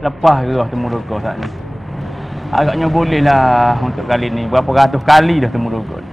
lepas gerah temuruga saat ni. Agaknya boleh lah untuk kali ni. Berapa ratus kali dah temuruga ni.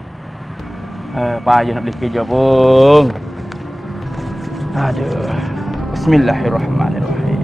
Uh, payah nak beli kerja pun. Aduh. Bismillahirrahmanirrahim.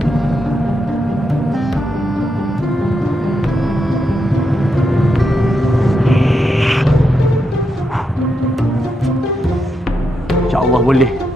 InsyaAllah boleh.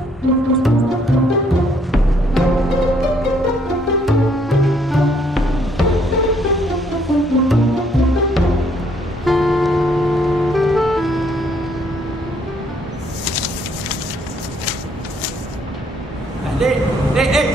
Dek, dek, dek.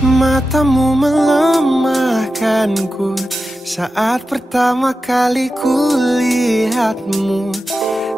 Matamu melemahkanku saat pertama kali ku lihatmu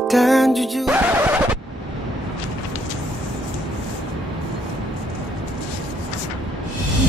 dan jujur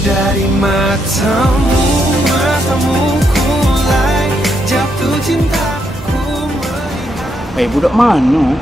dari matamu matamu kulai jatuh cintaku melihat Eh, budak mana?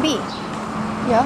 Bi. Ya.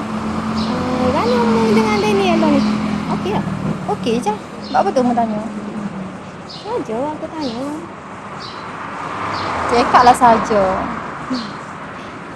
Rani omong dengan Daniel ni. Okey tak? Okey je. Buat apa tu mu tanya? Saja aku tanya. Cakaplah saja.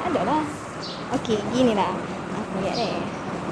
Ada lah. Okey, gini lah. Aku lihat deh.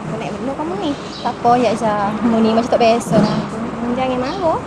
Aku naik benda kamu ni. Tak apa, ya je. Mu ni macam tak biasa lah Jangan marah.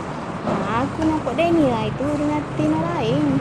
Ah, Aku nampak Daniel lah itu dengan Tina lain.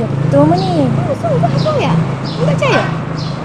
Ya betul mu ni. Oh, sungguh aku ya? Mu tak percaya?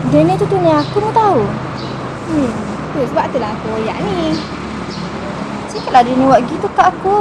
Daniel tu tu ni aku mau tahu. Hmm, tu sebab tu lah aku royak ni. Cakaplah dia ni buat gitu kat aku.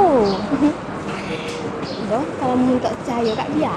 Dah, kalau mu tak percaya kat dia.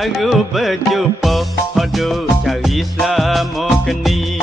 baru berjumpa. Hodo cari selama kini.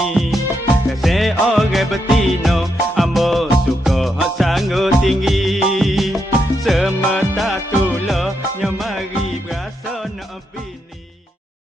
Kasi orang bertino Ambo suka sanggup tinggi. Semata tulah Nyamari berasa nak bina